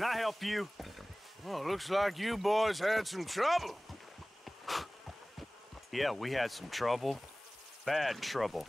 Can I help you? Well, looks like you boys had some trouble. Yeah, we had some trouble. Bad trouble.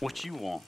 What you want?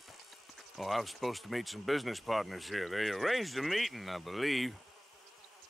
Oh, I was supposed to meet some business partners here. They arranged a meeting, I believe.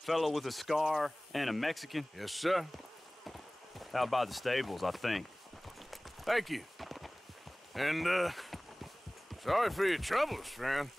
Fellow with a scar and a Mexican? Yes, sir. Out by the stables, I think. Thank you. And, uh, sorry for your troubles, friend.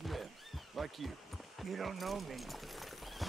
Good men, like you. You don't know me.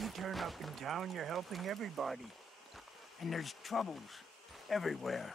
You turn up in town, you're helping everybody. And there's troubles everywhere.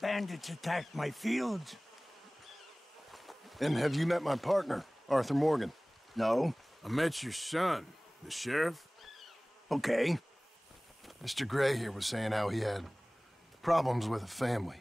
Bandits attacked my fields. And have you met my partner, Arthur Morgan? No? I met your son, the sheriff. Okay. Mr. Gray here was saying how he had problems with a family.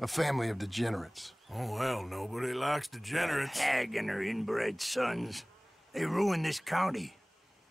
A family of degenerates. Oh, well, nobody likes degenerates. Hag and her inbred sons. They ruined this county.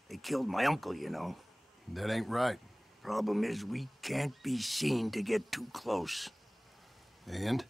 They killed my uncle, you know. That ain't right. Problem is, we can't be seen to get too close. And?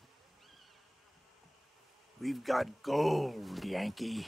We've got gold, Yankee.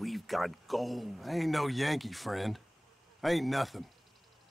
We've got gold. I ain't no Yankee, friend. I ain't nothing.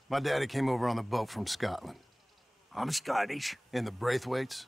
My daddy came over on the boat from Scotland. I'm Scottish. And the Braithwaites?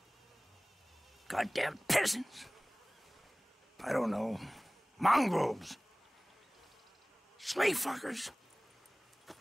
Goddamn peasants. I don't know. Mongrels. Slave fuckers.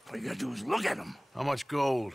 All you gotta do is look at them. How much gold?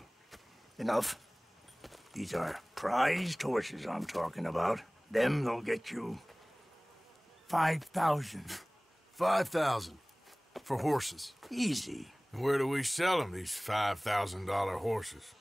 Enough. These are prized horses I'm talking about. Them, they'll get you... 5,000. Five thousand. For horses. Easy. And where do we sell them, these $5,000 horses?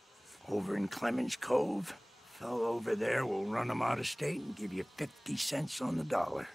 Over in Clemens Cove. Fellow over there will run them out of state and give you 50 cents on the dollar.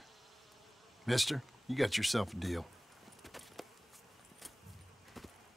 Mister, you got yourself a deal.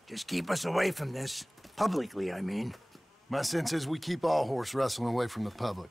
Just keep us away from this. Publicly, I mean. My sense is we keep all horse wrestling away from the public.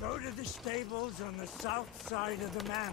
Go to the stables on the south side of the manor.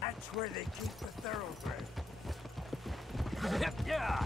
That's where they keep the thoroughbred. Yeah!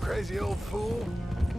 Crazy old fool.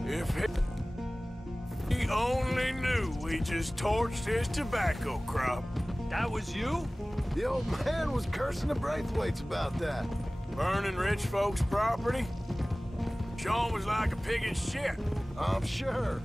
If he, he only knew we just torched his tobacco crop. That was you? The old man was cursing the Braithwaites about that. Burning rich folks' property? Sean was like a pig in shit. I'm sure.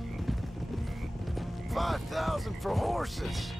5,000 for horses.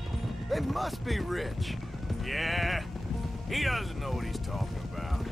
They must be rich. Yeah, he doesn't know what he's talking about.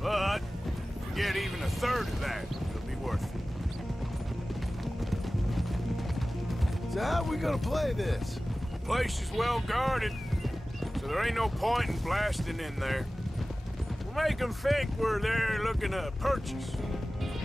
But, get even a third of that, it'll be worth it. So how are we gonna play this? Place is well guarded, so there ain't no point in blasting in there. We'll make them think we're there looking to purchase.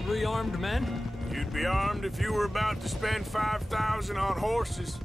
Three armed men? You'd be armed if you were about to spend 5,000 on horses.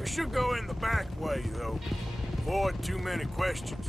We should go in the back way, though. Avoid too many questions.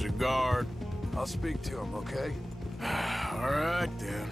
There's a guard. I'll speak to him, okay? All right, then.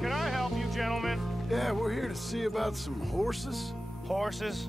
Can I help you, gentlemen? Yeah, we're here to see about some horses. Horses?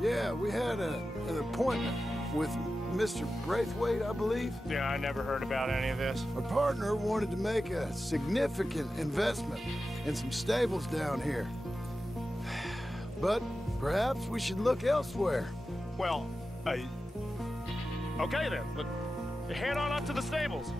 Yeah, we had a, an appointment with Mr. Braithwaite, I believe. Yeah, I never heard about any of this. Our partner wanted to make a significant investment in some stables down here. But perhaps we should look elsewhere. Well, uh, okay then. Head on up to the stables.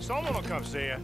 Someone will come see you.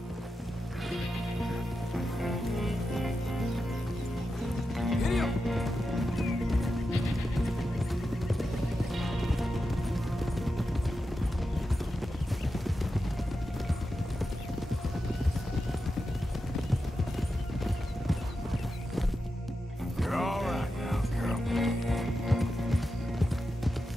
Hit!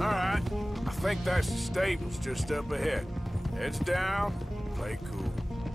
All right. I think that's the stables just up ahead. Heads down, play cool.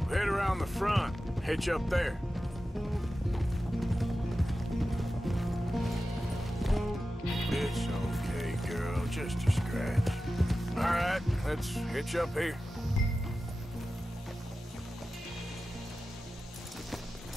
Head around the front, hitch up there. It's okay, girl. Just a scratch. All right, let's hitch up here.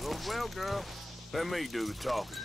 Oh, well, girl. Let me do the talking.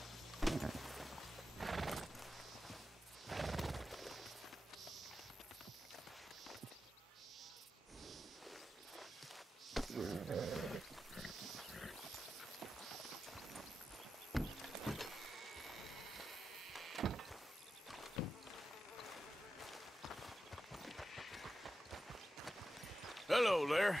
There.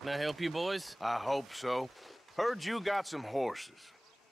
Can I help you boys? I hope so. Heard you got some horses.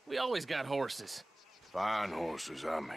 We always got horses. Fine horses, I mean.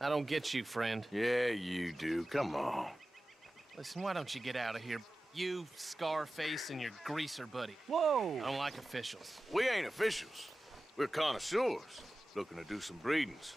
I don't get you, friend. Yeah, you do. Come on. Listen, why don't you get out of here? You, Scarface, and your greaser buddy. Whoa! I don't like officials. We ain't officials. We're connoisseurs, looking to do some breedings.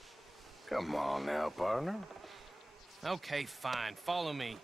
Come on now, partner. Okay, fine. Follow me.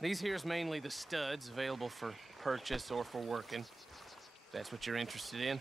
These here's mainly the studs available for purchase or for working. If that's what you're interested in.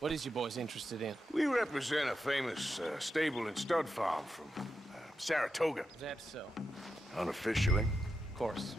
What is you boys interested in? We represent a famous uh, stable and stud farm from uh, Saratoga, That's so? unofficially. Of course.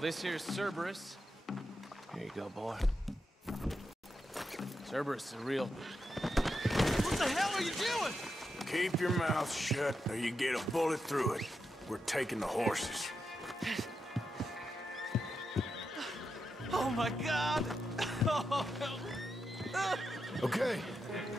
This here's Cerberus. Here you go, boy. Cerberus is a real... What the hell are you doing? Keep your mouth shut or you get a bullet through it. We're taking the horses. Oh, oh my god! Okay,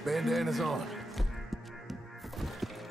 bandana's on.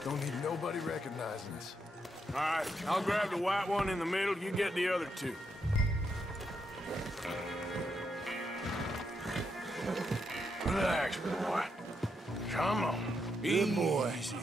Don't need nobody recognizing us. All right, I'll grab the white one in the middle. You get the other two. Relax, boy. Come on. Good boy. Easy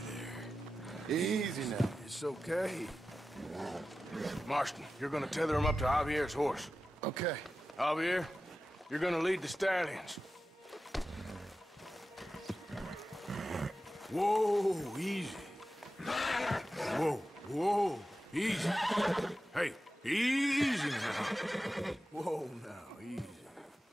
there. Easy now. It's okay. Marston, you're gonna tether him up to Javier's horse. Okay. Javier, you're gonna lead the stallions. Whoa, easy. Whoa, whoa, easy. Hey, easy now. Whoa, now, easy.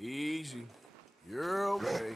Easy. You're okay.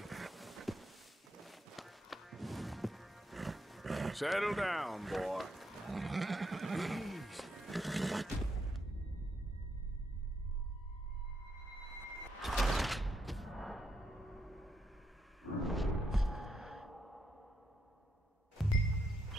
Settle down, boy.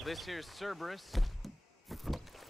This here's Cerberus. Here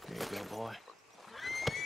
you go, boy.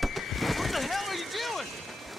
What the hell are you doing?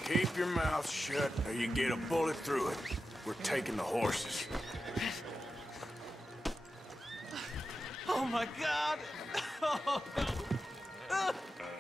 Keep your mouth shut or you get a bullet through it. We're taking the horses. Oh my god!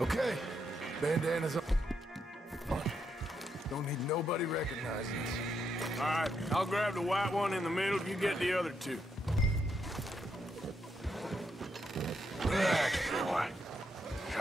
Okay, bandana's on. Don't need nobody recognizing us. All right, I'll grab the white one in the middle. You get the other two.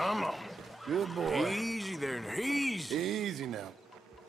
Come on. Good boy. Easy there, now. Easy. Easy now.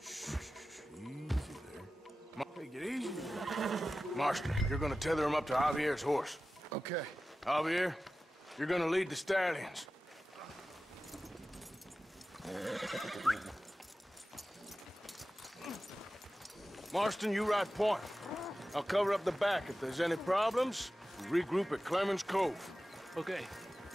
Easy there. Take it easy. Marston, you're gonna tether him up to Javier's horse. Okay. Javier, you're gonna lead the stallions. Marston, you ride point. I'll cover up the back. If there's any problems, regroup at Clemens Cove. Okay.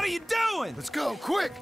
What are you doing? Let's go, quick!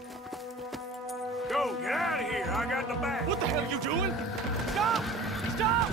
Go, get out of here. I got the back. What the hell are you doing? Stop! Stop!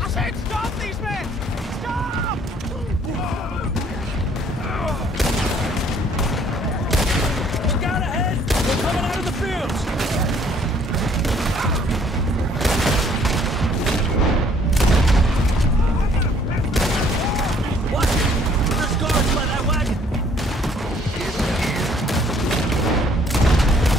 I said stop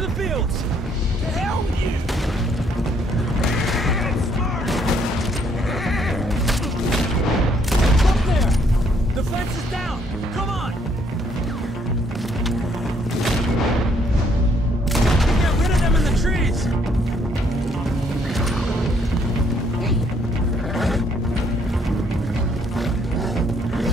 to the fields! To hell with you! Up there! The fence is down!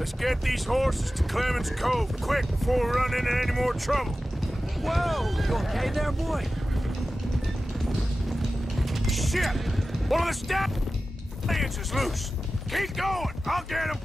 Let's get these horses to Clemens Cove quick before we run into any more trouble. Whoa! You okay there, boy? Shit! One of the stallions is loose. Keep going. I'll get him.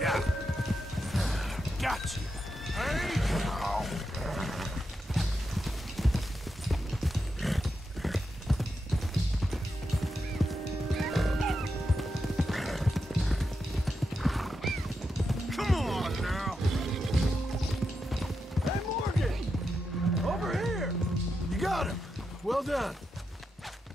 Yeah. Got you.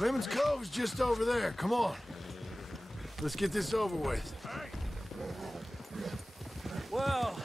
Clemens Cove's just over there. Come on. Let's get this over with. Well,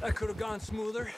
that could have gone smoother.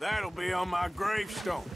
That'll be on my gravestone.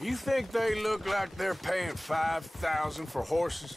You think they look like they're paying 5000 for horses?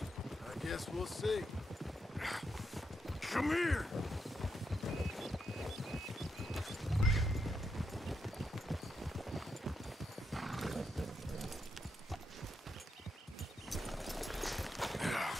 I guess we'll see. Come here.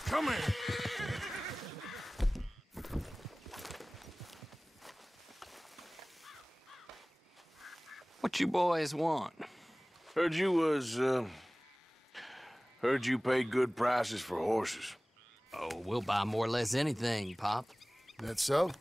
Come here. What you boys want? Heard you was, uh, heard you pay good prices for horses. Oh, we'll buy more or less anything, Pop. That so?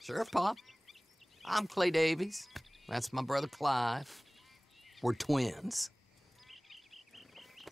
Sure, Pop. I'm Clay Davies. That's my brother Clive. We're twins.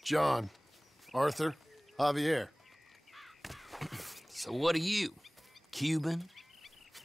John, Arthur, Javier. So what are you? Cuban?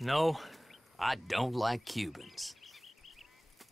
No, I don't like Cubans.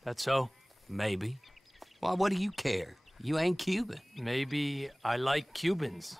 That's so. Maybe. Why, what do you care? You ain't Cuban. Maybe I like Cubans.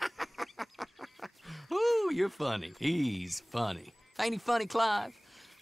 Ooh, you're funny. He's funny. Ain't he funny, Clive?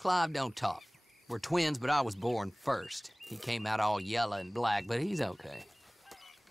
Clive don't talk. We're twins, but I was born first. He came out all yellow and black, but he's okay.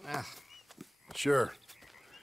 Ah. Sure.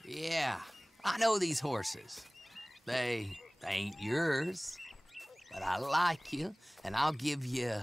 Yeah, I know these horses. They, they ain't yours, but I like you, and I'll give you,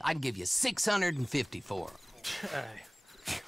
I'd give you 650 for 'em.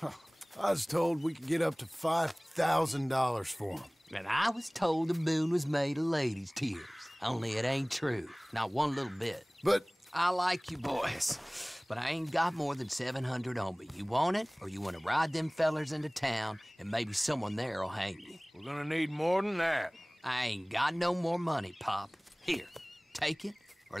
I was told we could get up to $5,000 for them. And I was told the moon was made of ladies' tears. Only it ain't true. Not one little bit. But I like you boys, but I ain't got more than 700 on me. You want it, or you want to ride them fellers into town, and maybe someone there'll hang you. We're gonna need more than that. I ain't got no more money, Pop. Here, take it or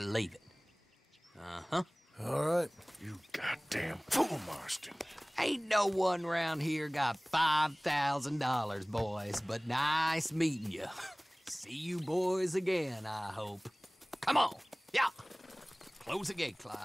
leave it. Uh-huh. All right. You goddamn fool, Marston. Ain't no one round here got $5,000, boys, but nice meeting you. See you boys again, I hope. Come on. Yeah. Close the gate, Clive.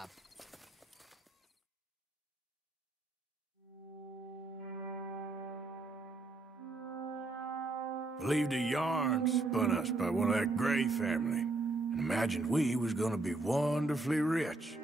Believed a yarn spun us by one of that Gray family, and imagined we was gonna be wonderfully rich.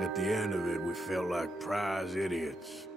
At the end of it, we felt like prize idiots.